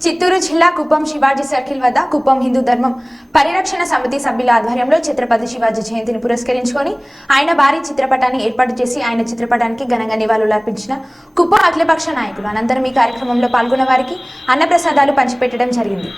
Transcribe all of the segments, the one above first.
చిత్తూరు జిల్లా కుప్పం శివాజీ సర్కిల్ వద్ద కుప్పం హిందూ ధర్మం పరిరక్షణ సమితి సభ్యుల ఆధ్వర్యంలో ఛత్రపతి శివాజీ జయంతిని పురస్కరించుకొని ఆయన భారీ చిత్రపటాన్ని ఏర్పాటు చేసి ఆయన చిత్రపటానికి ఘనంగా నివాళులు అర్పించిన కుప్పం అఖిలపక్ష నాయకులు. అనంతరం ఈ కార్యక్రమంలో పాల్గొన్న వారికి అన్నప్రసాదాలు పంచిపెట్టడం జరిగింది.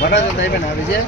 વડા તો સાહેબ આવે છે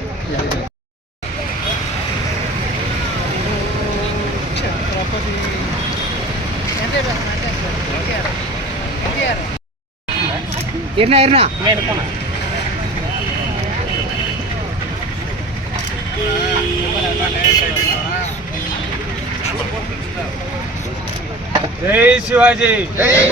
இருண்ணா இருண்ணா போனேன்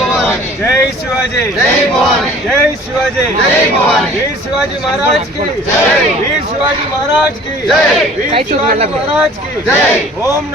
భవానీ జై శివాజీ జై భవానీ జై శివాజీ జై భవానీ వీర్ శివాజీ మహారాజ్కి జై. వీర్ శివాజీ మహారాజ్కి జై. వీర్ శివాజీ మహారాజ్కి జై. ఓం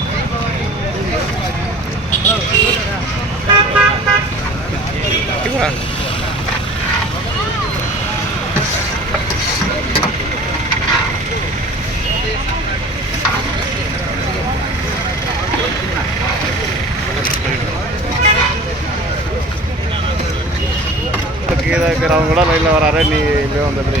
నమ శివాయ ఓం నమ శివాయ அவங்க கூட லைனில் வராரு நீ இப்படியே வந்தபடி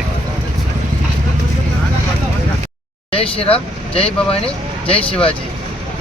జై శ్రీరామ్ జై భవానీ జై శివాజీ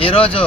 ఈరోజు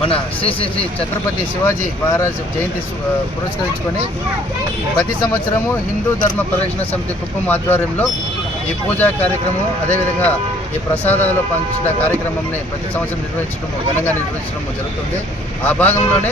మన శ్రీ శ్రీ శ్రీ ఛత్రపతి శివాజీ మహారాజ్ జయంతి సు- ఆ, పురస్కరించుకొని ప్రతి సంవత్సరము హిందూ ధర్మ పరిరక్షణ సమితి కుప్పం ఆధ్వర్యంలో ఈ పూజా కార్యక్రమం అదేవిధంగా ఈ ప్రసాదాలు పంచిన కార్యక్రమంని ప్రతి సంవత్సరం నిర్వహించడము ఘనంగా నిర్వహించడము జరుగుతుంది. ఆ భాగంలోనే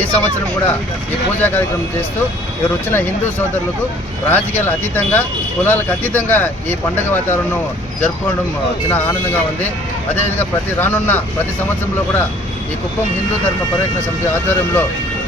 ఈ సంవత్సరం కూడా ఈ పూజా కార్యక్రమం చేస్తూ ఇక్కడ వచ్చిన హిందూ సోదరులకు రాజకీయాలు అతీతంగా కులాలకు అతీతంగా ఈ పండుగ వాతావరణం జరుపుకోవడం చాలా ఆనందంగా ఉంది. అదేవిధంగా ప్రతి రానున్న ప్రతి సంవత్సరంలో కూడా ఈ కుప్పం హిందూ ధర్మ పరిరక్షణ సమితి ఆధ్వర్యంలో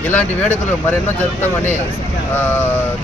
ఇలాంటి వేడుకలు మరెన్నో జరుపుతామని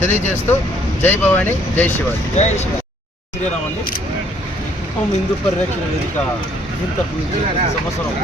తెలియజేస్తూ జై భవాని జై శివాజీ. జై శ్రీరామ్ అండి. కుప్పం హిందూ పరిరక్షణ వేదిక సంవత్సరం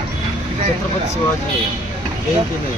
ఛత్రపతి శివాజీ జయంతిని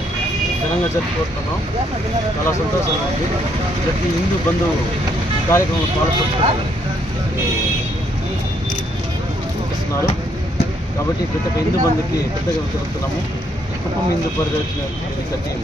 ఘనంగా జరుపుకుంటున్నాం. చాలా సంతోషంగా ఉంది. ప్రతి హిందూ బంధువు కార్యక్రమం కార్యక్రమంలో పాల్పంచుకుంటున్నారు కాబట్టి ప్రతి ఒక్క హిందూ బంధుకి పెద్దగా జరుపుతున్నాము కుప్పం హిందూ పరిరక్షణ టీం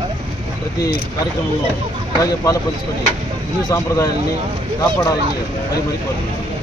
ప్రతి కార్యక్రమంలో అలాగే పాలపరుచుకొని హిందూ సాంప్రదాయాల్ని కాపాడాలని మరి మరి కోరుతున్నాం